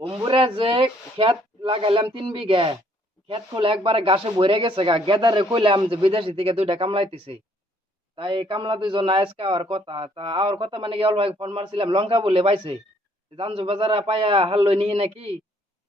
উম্বুরে যে ক্ষেত লাগাইলাম তিন বিঘা ক্ষেত খুলে একবারে ঘাসে ভরে গেছে গা। গেদারে কইলাম যে বিদেশি থেকে দুইটা কামলাইতেছে তাই কামলা দুইজন আজকে আওয়ার কথা। তা আওয়ার কথা মানে কি অল্প ফোন মারছিলাম, লঙ্কা বলে পাইছে। জানজু বাজারে পাইয়া হারলো নিহি নাকি?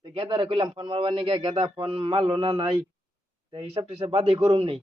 গেদারে কইলাম ফোন মারবার নিগে গেদা ফোন মারলো না নাই? হিসাব টিসাব বাদই করুম নেই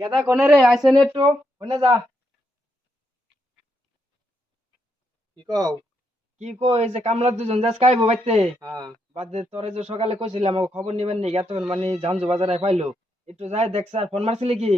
গেদা কোনে রে আইসেন একটু, কোনে যা? কি কও? কি কই এই যে কামলা দুজন যাস খাইবো বাইতে? হ্যাঁ। বাদে তোরে যে সকালে কইছিলাম খবর নিবেন নি এতক্ষণ মানে জানজু বাজারে পাইলো। একটু যাই দেখছ আর ফোন মারছিলি কি?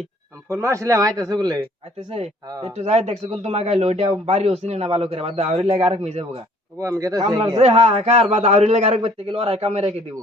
ফোন মারছিলাম আইতেছে বলে। আইতেছে? হ্যাঁ। একটু যাই দেখছ কোন তোমার গাইলো ওইটা বাড়িও চিনে না ভালো করে বাদে আউরি লাগে আরেক মিজে বোগা ও আমি গেতেছি কামলার যে হ্যাঁ কার বাদে আউরি লাগে আরেক বাইতে গেলে ওরাই কামে রেখে দিব।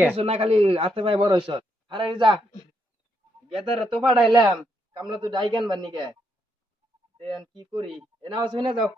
কিছু না খালি হাতে পায়ে বড় হইছ আরে যা গেদার তো পাঠাইলাম। কামলা তুই ডাই কেন কে কি করি? এনা শুনে যাও।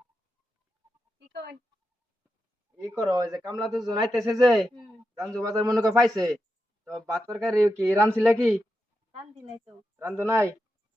ই করো যে কামলা তো জনাইতেছে যে রাঞ্জু বাজার মনে করে পাইছে তো ভাত তরকারি কি রাঁধছিলে কি? শান্তি নাই তো। নাই?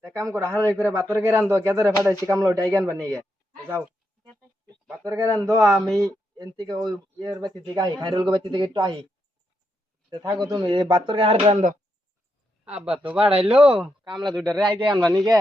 এক কাম করো হারাই করে ভাত তরকারি গেদরে ফাটাইছি কামলা ওটাই জ্ঞান বানিয়ে গে। যাও। ভাত তরকারি আমি এন থেকে ওই ইয়ের বাতি থেকে আহি খাইরুল বাতি থেকে একটু আহি। তো থাকো তুমি এই ভাত তরকারি হার রান্ধো। আব্বা তো বাড়াইলো কামলা দুইটা রাই দিয়ে আনবা নিকে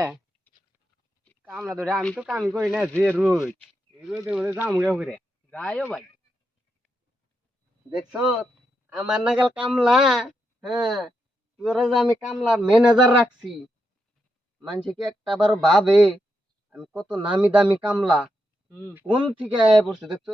কামলা দুইটা আমি তো কাম করি না যে রোজ। রোদের মধ্যে যাম গে করে যাইও ভাই। দেখছ আমার নাগাল কামলা হ্যাঁ তোরা যে আমি কামলা ম্যানেজার রাখছি মানুষে কি একটা বার ভাবে আমি কত নামি দামি কামলা কোন থেকে আয়া পড়ছে দেখছ?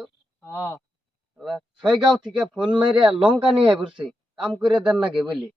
ছয়গাঁও থেকে ফোন মেরে লঙ্কা নিয়ে পড়ছে কাম করে দেন নাকি বলি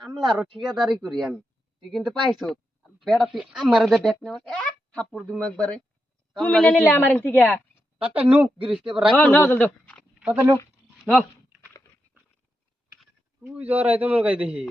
কামলা আরও ঠিকাদারি করি আমি তুই কিন্তু পাইছো। বেড়া তুই আমার দে ব্যাগ নেওয়া এক থাপ্পড় দিম একবারে। তুমি নিলে আমার থেকে তাতে নু গিরিশ রাখ নাও নাও জলদি। তাতে নু নাও। তুই জ্বর তোমার গাই দেখি।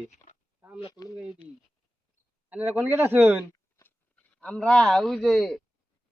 কামলা তোমার গাই দি আনে কোন গেটা শুন? আমরা ওই যে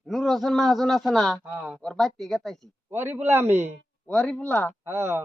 নূর হোসেন মাহাজন আছে না হ্যাঁ। ওর বাড়িতে গেতাইছি ওরি বলে আমি। ওয়ারি বুলা হ্যাঁ।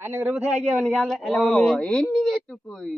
আনে করে কোথায় গিয়ে মানে গেলে আমি এমনি একটু কই।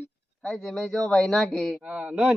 তাই যে যাও ভাই নাগে। হ্যাঁ নন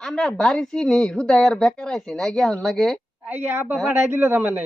আমরা বাড়ি চিনি হুদাই আর বেকার আইছি না গিয়া হন নাগে। আইগে আব্বা হ্যাঁ? পাঠাই দিল তার মানে।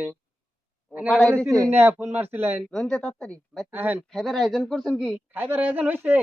না ফোন মারছিলেন। নইতে তাড়াতাড়ি আহেন। খাইবার আয়োজন করছেন কি? খাইবার আয়োজন হইছে।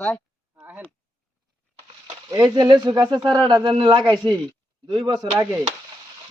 যাই। আহেন। এই যে লেসু গাছে চারাটা যেন লাগাইছি দুই বছর আগে।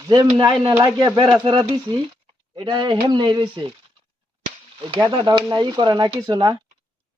যেমনি আইনা লাগিয়ে বেড়া চেরা দিছি এটা হেমনি রয়েছে এই গেদাটা না ই করে না কিছু না।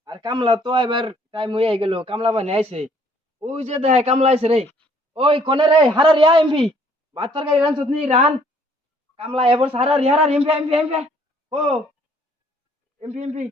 আর কামলা তো এবার টাইম হয়ে গেল কামলা বানি আইছে। ওই যে দেখে কামলা আইছে রে। ওই কোনে রে হারা রিয়া এমপি ভাত তরকারি রান সুতনি রান কামলা এবার হারা রি হারা এমপি এমপি এমপি ও এমপি এমপি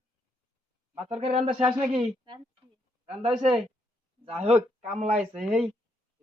ভাত তরকারি রান্না শেষ নাকি রান্না হয়েছে যাই হোক কামলাইছে হেই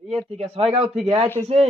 ইয়ে থেকে ছয়গাঁও থেকে আইতেছে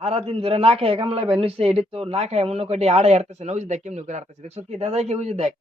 সারা দিন ধরে না খেয়ে কামলাই বেনুছে এটি তো না খেয়ে মনে করে আড়াই হারতেছে না ওই যে দেখ কেমন করে হারতেছে দেখছ কি দাদা কি ওই যে দেখ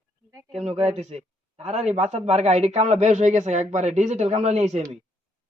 কেমন করে আইতেছে হারারি বাচ্চাত বারগা এটি কামলা বেশ হয়ে গেছে একবারে ডিজিটাল কামলা নিয়েছে আমি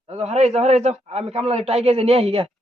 দাদা হারাই যাও হারাই যাও আমি কামলা টাইকে যে নিয়ে হিগা আমি রায়পুর শুনতে সালাম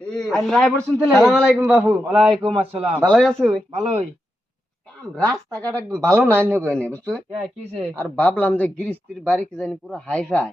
আলাইকুম বাবু ওয়ালাইকুম আসসালাম। ভালো আছো? ভালোই। রাস্তাঘাট একদম ভালো নাই না বুঝছ? আর ভাবলাম যে গিরিস্তির বাড়ি কি জানি পুরো হাই ফাই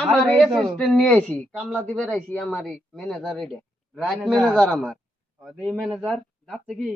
আমার অ্যাসিস্ট্যান্ট নিয়ে আইছি কামলা দিবে আইছি আমার ম্যানেজার এটা রাইট? ম্যানেজার আমার। দেই ম্যানেজার যাচ্ছে কি?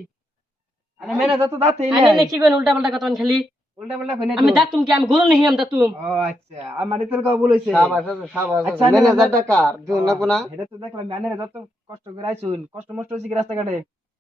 আরে ম্যানেজার তো যাচ্ছে নাকি কোন উল্টা পাল্টা কথা খালি। উল্টা পাল্টা কইনে আমি দাতুম কি আমি গরু নাহি আমি দাতুম ও আচ্ছা। আমার তোর কথা বলেছে। সাবাস সাবাস আচ্ছা, ম্যানেজার manager- দিও না। কোনা এটা তো দেখলাম ম্যানের যত কষ্ট করে আইছুন কষ্ট মষ্ট হয়েছে কি রাস্তাঘাটে?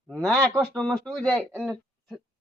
না কষ্ট মষ্ট যায়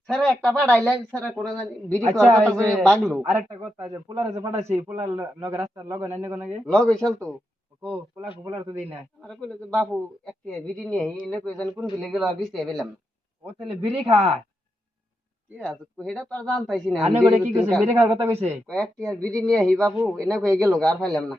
স্যার একটা পাঠাইলে স্যার কোনো জানি বিড়ি আচ্ছা, করার কথা আরেকটা যে পোলারে যে পাঠাইছি পোলার লগে রাস্তার লগে নাই নাকি নাকি? লগ হইছাল তো। কো পোলা কো পোলার তো দেই না আর কইলে যে বাবু একটা বিড়ি নিয়ে আই এনে কই জানি কোন দিলে গেল আর পেলাম ও তাহলে বিড়ি খায়। কি তো জানতাইছি না আনে করে কি কইছে বিড়ি খাওয়ার কথা কইছে কয়েকটি আর বিড়ি নিয়ে আহি বাবু এনে কই গেল আর পাইলাম না।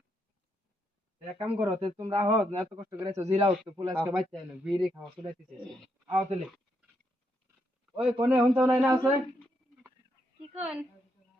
এক কাম করো তে তোমরা আহো এত কষ্ট করে জিরাও তো পোলা আজকে বাচ্চা এলো বিড়ি খাওয়া শুনাইতেছে আও তাহলে ওই কোনে হুনতাও নাই না আছে? কি কোন?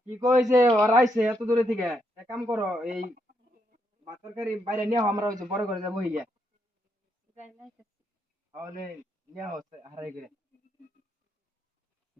কি কইছে ওরা আইছে এত দূরে থেকে। এক কাম করো এই ভাত তরকারি বাইরে নিয়ে আমরা ওই যে বড় করে যাব ইয়া তাহলে নিয়ে আও হারাই করে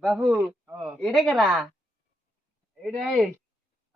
বাবু এটা কেরা এইটাই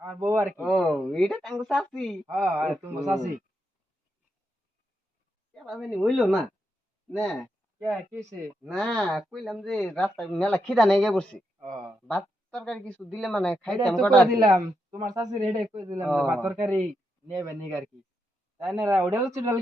আমার বউ আর কি। ও এটা টাঙ্গু চাচ্ছি হ্যাঁ শাসি জানি হইল না? না। না কইলাম যে রাস্তায় মেলা খিদা নেই গে বসছি ভাত তরকারি কিছু দিলে মানে খাইতাম কটা। দিলাম তোমার শাশুড়ি এটাই কই দিলাম ভাত তরকারি নেবে নিক আর কি। তাই না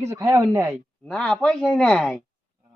কিছু খায়া হই নাই। না পয়সাই নাই।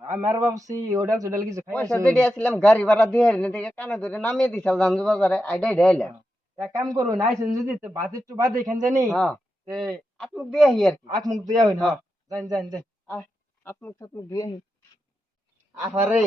আমার ভাবছি ওডাল চুডাল কিছু পয়সা দিয়ে গাড়ি ভাড়া দিয়ে হারিয়ে থেকে কানে ধরে নামিয়ে দিছাল জানজু বাজারে। আইডাই ডাইলাম এক কাম করো যদি তো ভাত একটু বাদ এখান জানি। হ্যাঁ। দিয়ে আহি আর কি। দেয়া হই না। জান জান জান আত্মুক সাত্মুক দিয়ে আহি। আফারে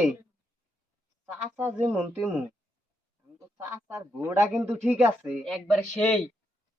চাচা যে মন্ত্রী মু চাচার ঘোড়া কিন্তু ঠিক আছে একবারে সেই।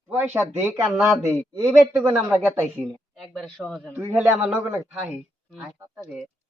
পয়সা দেখ আর না দেখ এই ব্যক্তি কোন আমরা গেতাইছি না। একবারে সহজ তুই খালি আমার নগে থাই আয় চাচা রে। তো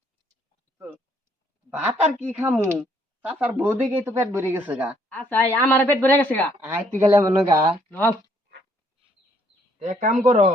ভাত আর কি খামু? চাচার বউ দেখেই তো পেট ভরে গেছে গা। আচ্ছা আমার পেট ভরে গেছে গা। আয় তুই নগা নল। তে এক কাম করো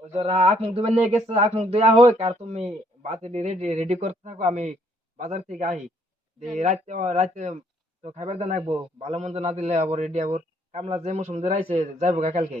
ও যারা আখ মুখ দিবেন নিয়ে গেছে আখ মুখ দেয়া হোক আর তুমি ভাত রেডি রেডি করতে থাকো আমি বাজার থেকে আহি। রাতে রাতে তো খাবার দেন রাখব ভালো মন্দ না দিলে আবার রেডি আবার কামলা যে মৌসুম ধরে আইছে যাইবো গা কালকে।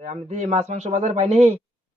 আমি দিই মাছ মাংস বাজার পাইনি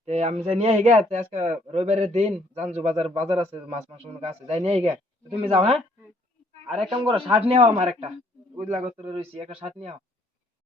তে আমি যাই নিয়ে আহি গে তে আজকে রবিবারের দিন জানজু বাজার বাজার আছে মাছ মাংস মনে আছে যাই নিয়ে আহি গে তুমি যাও হ্যাঁ? আর এক কাম করো শার্ট নিয়ে আও আমার একটা। বুঝলা গত রয়েছি একটা শার্ট নিয়ে আও।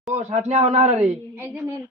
ও শার্ট নিয়ে আও না রে। এই যে নিন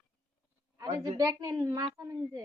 আর যে ব্যাগ নিন মাছ আনেন যে।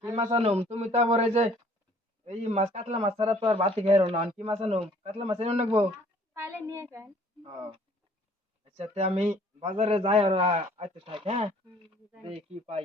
কি মাছ আনুম? তুমি তো আবার এই যে এই মাছ কাতলা মাছ ছাড়া তো আর ভাতি খাই না। কি মাছ আনুম? কাতলা মাছ এনে রাখব তাহলে নিয়ে যান। আচ্ছা তে আমি বাজারে যাই আর আইতে থাক হ্যাঁ? কি পাই।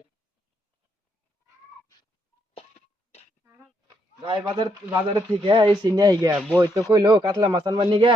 যাই বাজার বাজারে থেকে এই সিনে আই গিয়া। বই তো কইলো কাতলা মাছ আনবার নি গে?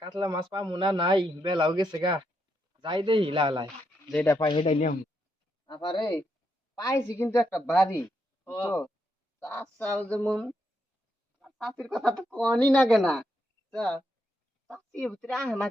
কাতলা মাছ পামু না নাই বেলাও গেছে গা। যাই দেই হিলা লাই যেটা পাই সেটাই নিয়ম আপারে পাইছি কিন্তু একটা বাড়ি চাচাও যেমন চাচির কথা তো কনই না কেনা চাচি ভিতরে আহে না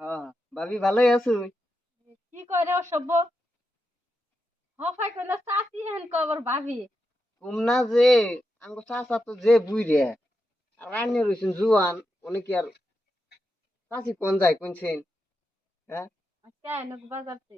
হ্যাঁ ভাবি ভালোই আছো। কি কয় রে অসভ্য? হফাই কইলো চাচি হেন কবর ভাবি তোমরা যে আঙ্গো চাচা তো যে বুইরে আর রান্নে রইছেন জুয়ান অনেকে আর চাচি কোন যায় কোনছেন কেন বাজারতে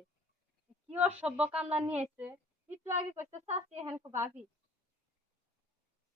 কি অসভ্য কামলা নিয়েছে একটু আগে কইছে চাচি হেন কো ভাবি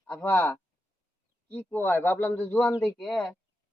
আফা কি কয়? ভাবলাম যে জুয়ান দেখে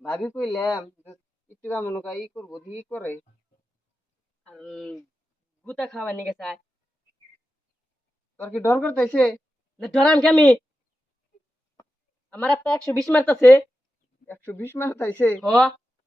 ভাবি কইলাম যে একটু কেমন ই করব দিয়ে করে। আর গুতা খাওয়া নিয়ে গেছে তোর কি ডর করতেছে? ধরাম কি আমি? আমার একটা একশো বিশ মারতেছে। একশো বিশ ও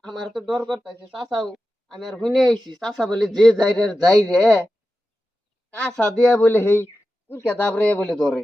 আমার তো ডর করতেছে চাচাও। আমি আর হুনে আইছি চাচা বলে যে যাই রে যাই রে। কাঁচা দিয়া বলে হেই কুরকে দাবরে বলে ধরে।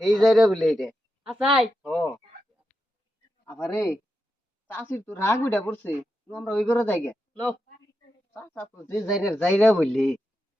এই যাই রে বলে এইটা আসাই। ও আবারে চাষির তো রাগ উঠা পড়ছে আমরা ওই করে যাই গে চাচা তো যে যাই রে যাই রে বললি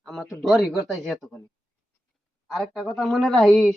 আমার তো ডরই করতেছে এতক্ষণে। আরেকটা কথা মনে রাখিস।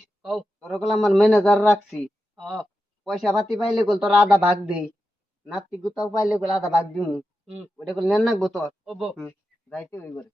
তোর কল আমার ম্যানেজার রাখছি। পয়সা পাতি পাইলে গেল তোর আধা ভাগ দেই। নাতি গুতাও পাইলে গেল আধা ভাগ দিমু। ওটা কল নেন নাকবো তোর? যাইতে ওই করে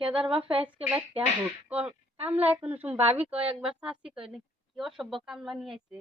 গেদার বাপে আজকে বাচ্চা। হোক ক- কামলা এখন শুন ভাবি কয় একবার চাচি কয় না কি অসভ্য কামলা নিয়ে আইছে।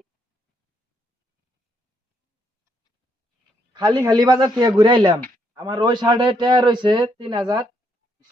খালি খালি বাজার থেকে ঘুরে আইলাম। আমার ওই শার্টে টায়ার রয়েছে তিন হাজার।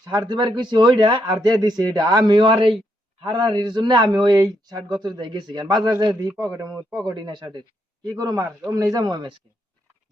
শার্ট দিবার গেছি ওইটা আর দিয়ে দিছে এটা। আমিও আর এই হারারির জন্য আমি ওই এই শার্ট গত দিয়ে গেছি। কেন বাজার যাই দিই পকেটে পকেটই নাই শার্টের কি করো মার? অমনি যাব আমি আজকে।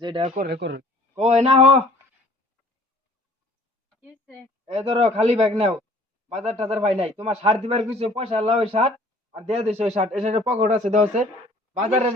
যেটা করে করে কই না হো? এ ধরো খালি ব্যাগ নাও। বাজার টাজার ভাই নাই। তোমার শার্ট দিবার কিছু পয়সা আল্লাহ ওই শার্ট আর দিয়ে দিছে ওই শার্ট এসে পকেট আছে দেওয়া আছে। বাজারে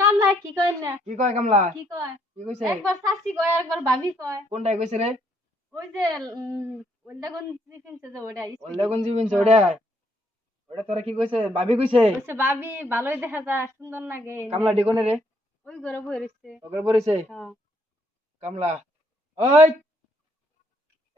কামলা কি কয় না? কি কয় কামলা? কি কয়? কি কইছে? একবার চাচি কয় একবার ভাবি কয়। কোনটাই কইছে রে? ওই যে কোন কিনছে যে ওটা ওল্লা কোন ওটা ওটা তোরা কি কইছে? ভাবি কইছে? বলছে ভাবি ভালোই দেখা যায় সুন্দর লাগে। কামলা রে। ওই হ্যাঁ। কামলা। ওই!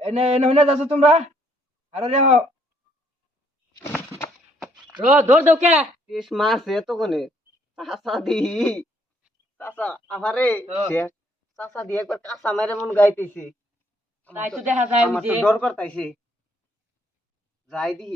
এনে এনে হইনা যাচ্ছ তোমরা? আরে রে হো। র দৌড় দাও কে মারছে এতক্ষণে। চাচা দি। চাচা আমারে হ্যাঁ। চাচা দিয়ে একবার কাঁচা মেরে মন গাইতেছে। তাই তো দেখা যায় আমার তো ডর যাই দি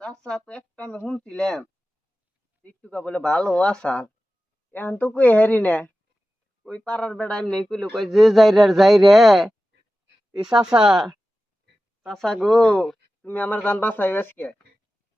চাচা তো একটা আমি শুনছিলাম। টিকটুকা বলে ভালো আসাল এখন তো কই হেরি না? ওই পাড়ার বেড়া এমনি কইলো কই যে যাই রে যাই রে? এই চাচা চাচা গো তুমি আমার জান বাঁচাই আজকে।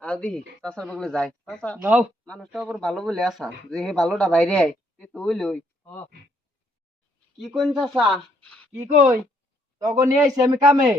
আর চাচার বগলে যাই। চাচা নাও। মানুষটা আবার ভালো বলে আসা যে হে ভালোটা বাইরে আয় এ তো ওই হ্যাঁ। কি কোন চাচা? কি কই? তখন নিয়ে আইছি আমি কামে।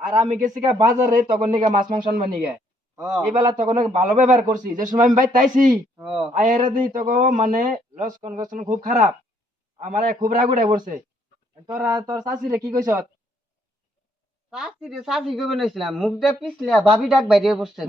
আর আমি গেছি গা বাজারে তখন নিয়ে মাছ মাংস আনবা নিয়ে এই বেলা তখন ভালো ব্যবহার করছি। যে সময় আমি। আয়ারে দিই তখন মানে লস কনকশন খুব খারাপ। আমার খুব রাগ উঠে পড়ছে। তোরা তোর চাষি রে কি কইছ? রে মুখ দিয়ে পিছলে ভাবি ডাক বাইরে বসছে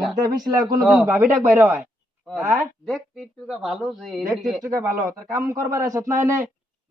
কোনদিন। ভাবি ডাক বাইরে হয়। হ্যাঁ, দেখতে একটু ভালো দেখতে একটু ভালো। তোর কাম করবার আছত না। এনে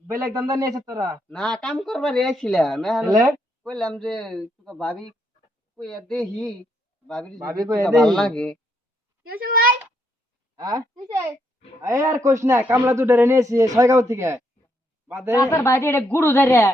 বেলেগ দান্দা নিয়ে আছত তোরা। না কাম করবার এসেছিলাম কইলাম যে ভাবি কইয়া দেখি ভাবির যদি ভাবি একটু কইয়া ভালো দেহি। লাগে। কি ভাই? হ্যাঁ? কি? এই আর কইস না কামলা রে নিয়েছি ছয়গাঁও থেকে। বাদে চাচার বাড়িতে এটা গুরু যায় রে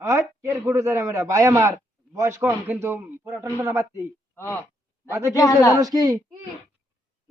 ওই কের গুরু যারে মেরা ভাই আমার বয়স কম কিন্তু পুরো টনটনা বাত্তি বাদে কি হয়েছে জানোস কি? কি?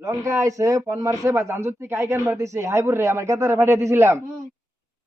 লঙ্কা আইছে ফোন মারছে বা জানজুর থেকে আই কেন দিছে? হাইপুর রে আমার গেতারে পাঠিয়ে দিছিলাম।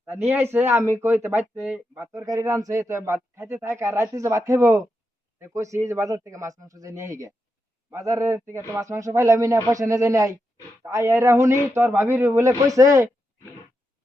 তা নিয়ে আইছে আমি কইতে বাইতে ভাত তরকারি রানছে তো ভাত খাইতে থাক আর রাইতে যে ভাত খাইবো। তো কইছি যে বাজার থেকে মাছ মাংস যে নিয়ে গে বাজারের থেকে তো মাছ মাংস পাইলামই না পয়সা নিয়ে যাই নাই। তাই এরা শুনি তোর ভাবির বলে কইছে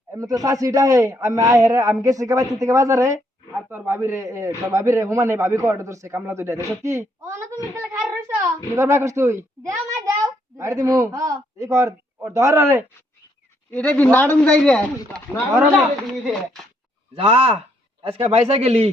এমনি তো চাষিটা হে আমি আই হেরে আমি গেছি কে বাইতে থেকে বাজারে আর তোর ভাবিরে তোর ভাবিরে হুমানে ভাবি কয়টা ধরছে কামলা দুইটা দেখছ কি ও না তুমি তাহলে খাই রইছো? কি করবা করছ তুই? দেও মা দেও। মারি দিমু। হ্যাঁ এই কর ধর রে। এটা কি নাড়ুম যাই রে? যা আজকে বাইসা গেলি।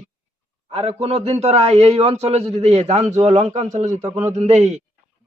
আর কোনদিন তোরা এই অঞ্চলে যদি দেখি জানজো লঙ্কা অঞ্চলে যদি কোনদিন দেখি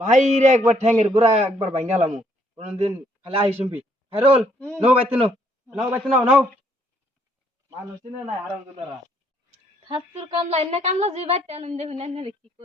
বাইরে একবার ঠ্যাঙের গুড়া একবার ভাঙ্গালামু কোনদিন খালি আহি শুনবি। হেরোল নো বাইতে নো নাও বাইতে নাও নাও। মানুষ চিনে নাই আরাম তো তোরা।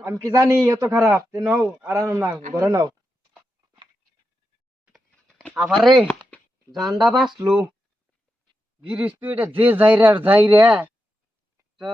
আমি কি জানি এত খারাপ। তে নাও আরাম না ঘরে নাও। আবারে জানডা বাঁচলো। গিরিস তুই এটা যে যাই রে আর যাই রে তো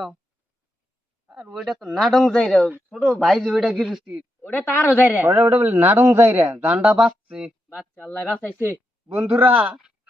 আর ওইটা তো নাডং যাই রে ছোট ভাই যে ওইটা গিরিস তুই ওটা তারও যায় রে। ওটা ওটা বলে নাডং যাই রে জানডা বাঁচছে। বাচ্চা আল্লাহ বাঁচাইছে। বন্ধুরা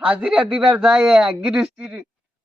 হাজিরা দিবার যায় গিরিস তুই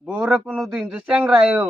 বউরে কোনোদিন যে চ্যাংরা এও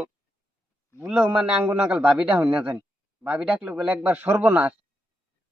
বুলেও মানে আঙ্গু নাকাল ভাবি ডাক না জানি। ভাবি ডাকলে বলে একবার সর্বনাশ।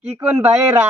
কি কোন ভাইয়েরা?